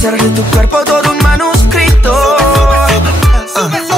Hacer de tu cuerpo todo un manuscrito. Quiero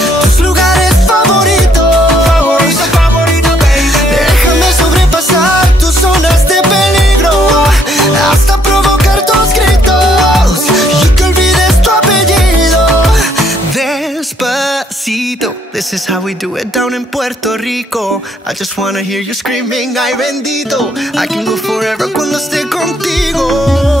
down in Puerto Rico. I just wanna hear you screaming, ay bendito. I can go forever cuando esté contigo.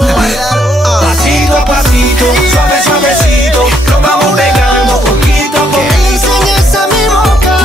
Pasito a pasito, suave, suavecito. Nos vamos pegando poquito a Que poquito. enseñes a mi boca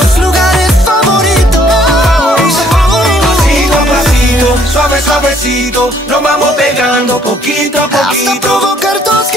tus lugares favoritos. Pasito a pasito, suave, suavecito. Nos vamos pegando poquito a Hasta poquito. provocar tus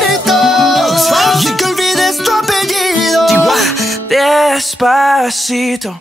Despacito.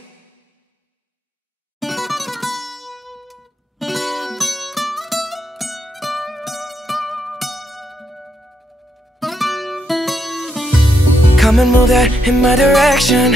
Come and move that in my direction.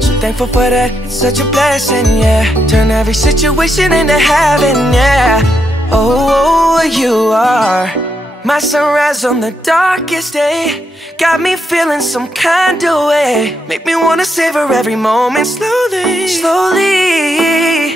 So thankful for that, it's such a blessing, yeah. Turn every situation into heaven, yeah. Oh, oh, oh you are my sunrise on the darkest day. Got me feeling some kind of way. Make me wanna savor every moment slowly, slowly.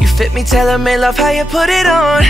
You fit me, telling me love how you put it on.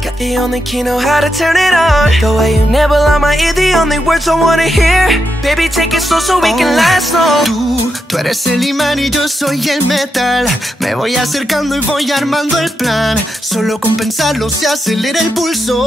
Got the only key, know how to turn it on. The way you nibble on my ear, the only words I wanna hear. Baby, take it slow so we can oh, last long. Tú, tú eres el imán y yo soy el metal. Me voy acercando y voy armando el plan. Solo con pensarlo se acelera el pulso.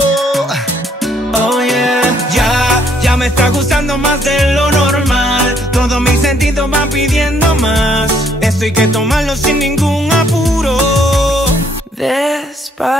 Oh yeah, ya, ya me está gustando más de lo normal. Todos mis sentidos van pidiendo más. Esto hay que tomarlo sin ningún apuro. Despacito,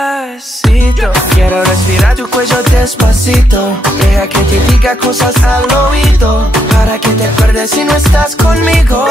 quiero respirar tu cuello despacito. Deja que te diga cosas al oído. Para que te acuerdes si no estás conmigo.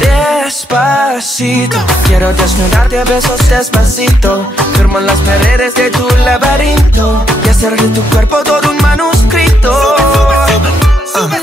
Despacito. Quiero desnudarte a besos despacito. Firmo en las paredes de tu laberinto y hacer de tu cuerpo todo un manuscrito. Sube,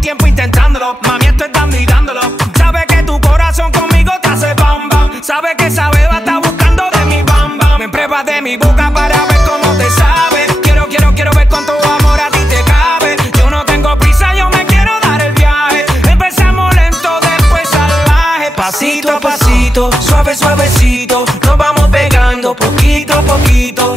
tiempo intentándolo. Mami, esto es dando y dándolo. Sabe que tu corazón conmigo te hace bam bam. Sabe que esa beba está buscando de mi bam bam. Me pruebas de mi boca para ver cómo te sabe. Quiero, quiero, quiero ver cuánto amor a ti te cabe. Yo no tengo prisa, yo me quiero dar el viaje. Empezamos lento, después salvaje. Pasito a pasito, suave, suavecito, nos vamos pegando poquito a poquito.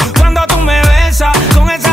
Cuando tú me besas con esa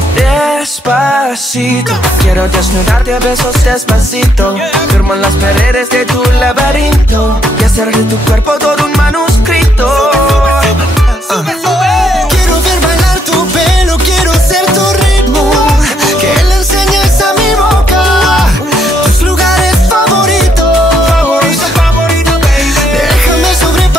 Despacito, quiero desnudarte a besos despacito. Firmo en las paredes de tu laberinto y hacer de tu cuerpo todo un manuscrito.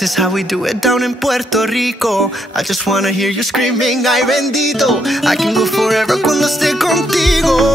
This is how we do it down in Puerto Rico. I just wanna hear you screaming, ay bendito. I can go forever cuando esté contigo.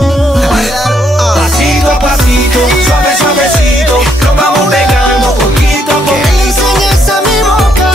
Pasito a pasito, suave, suavecito, nos vamos pegando poquito a Que le poquito. enseñes a mi boca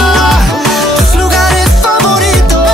tus lugares favoritos.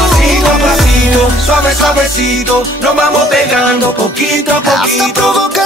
Pasito a pasito, suave, suavecito, nos vamos pegando poquito a Hasta poquito. provocar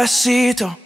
Despacito.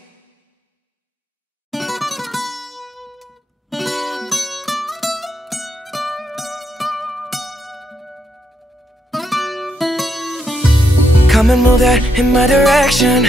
Come and move that in my direction.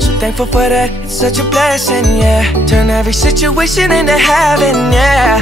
So thankful for that, it's such a blessing, yeah. Turn every situation into heaven, yeah.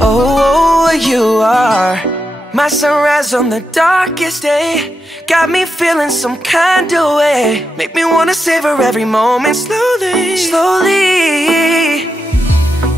Oh, oh, oh you are my sunrise on the darkest day. Got me feeling some kind of way. Make me wanna savor every moment slowly, slowly.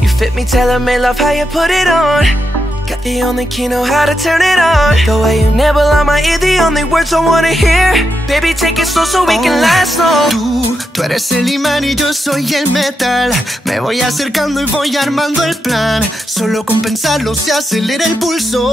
You fit me, tailor made love, how you put it on. Got the only key, know how to turn it on. The way you nibble on my ear, the only words I wanna hear. Baby, take it slow so we can last long. Tú, tú eres el imán y yo soy el metal. Me voy acercando y voy armando el plan. Solo con pensarlo se acelera el pulso.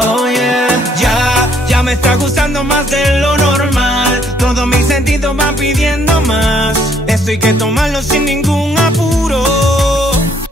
Oh yeah, ya, ya me está gustando más de lo normal. Todos mis sentidos van pidiendo más. Esto hay que tomarlo sin ningún apuro.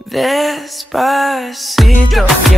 Despacito,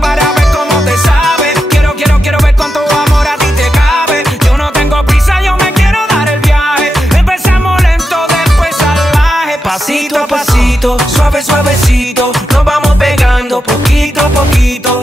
Para ver cómo te sabe. Quiero, quiero, quiero ver cuánto amor a ti te cabe. Yo no tengo prisa, yo me quiero dar el viaje. Empezamos lento, después salvaje. Pasito a pasito, suave, suavecito, nos vamos pegando poquito a poquito.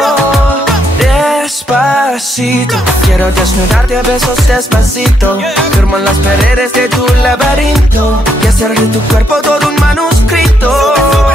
despacito. Quiero desnudarte a besos despacito. Firmo en las paredes de tu laberinto Y hacer de tu cuerpo todo un manuscrito.